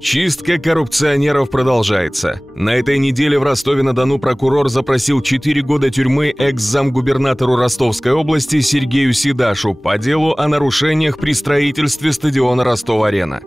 Чистка коррупционеров продолжается. На этой неделе в Ростове-на-Дону прокурор запросил 4 года тюрьмы экс-замгубернатору Ростовской области Сергею Сидашу по делу о нарушениях при строительстве стадиона Ростов-Арена.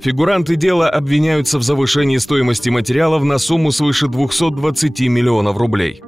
Фигуранты дела обвиняются в завышении стоимости материалов на сумму свыше 220 миллионов рублей.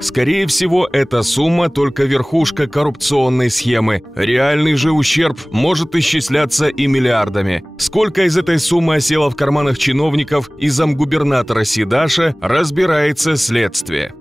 Скорее всего, эта сумма только верхушка коррупционной схемы. Реальный же ущерб может исчисляться и миллиардами. Сколько из этой суммы осело в карманах чиновников и замгубернатора Сидаша, разбирается следствие.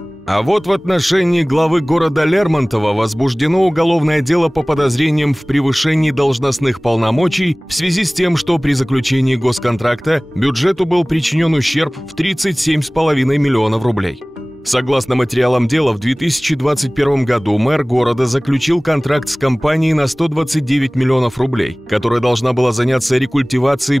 А вот в отношении главы города Лермонтова возбуждено уголовное дело по подозрениям в превышении должностных полномочий в связи с тем, что при заключении госконтракта бюджету был причинен ущерб в 37,5 миллионов рублей. Согласно материалам дела, в 2021 году мэр города заключил контракт с компанией на 129 миллионов рублей, которая должна была заняться рекультивацией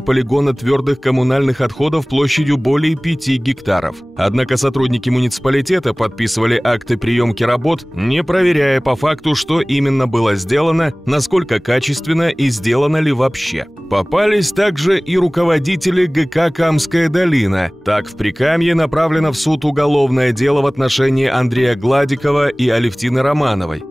полигона твердых коммунальных отходов площадью более 5 гектаров. Однако сотрудники муниципалитета подписывали акты приемки работ, не проверяя по факту, что именно было сделано, насколько качественно и сделано ли вообще. Попались также и руководители ГК «Камская долина». Так, в Прикамье направлено в суд уголовное дело в отношении Андрея Гладикова и Алевтины Романовой,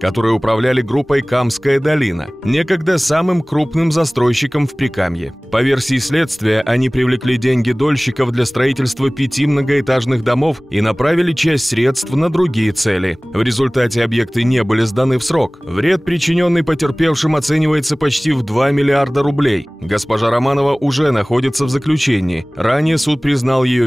которые управляли группой «Камская долина», некогда самым крупным застройщиком в Прикамье. По версии следствия, они привлекли деньги дольщиков для строительства пяти многоэтажных домов и направили часть средств на другие цели. В результате объекты не были сданы в срок. Вред, причиненный потерпевшим, оценивается почти в 2 миллиарда рублей. Госпожа Романова уже находится в заключении. Ранее суд признал ее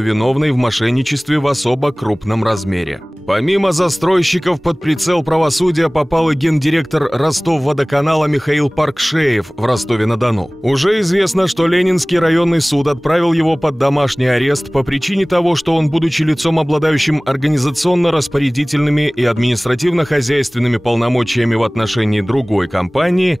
виновной в мошенничестве в особо крупном размере. Помимо застройщиков под прицел правосудия попал и гендиректор Ростов-водоканала Михаил Паркшеев в Ростове-на-Дону. Уже известно, что Ленинский районный суд отправил его под домашний арест по причине того, что он, будучи лицом, обладающим организационно-распорядительными и административно-хозяйственными полномочиями в отношении другой компании,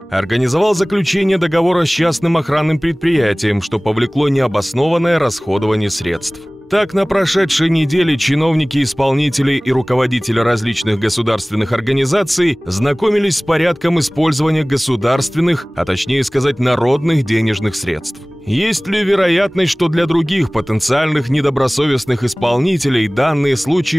организовал заключение договора с частным охранным предприятием, что повлекло необоснованное расходование средств. Так, на прошедшей неделе чиновники, исполнители и руководители различных государственных организаций знакомились с порядком использования государственных, а точнее сказать народных денежных средств. Есть ли вероятность, что для других потенциальных недобросовестных исполнителей данные случаи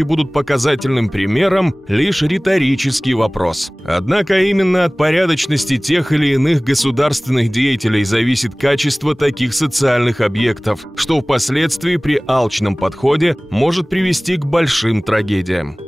будут показательным примером – лишь риторический вопрос. Однако именно от порядочности тех или иных государственных деятелей зависит качество таких социальных объектов, что впоследствии при алчном подходе может привести к большим трагедиям.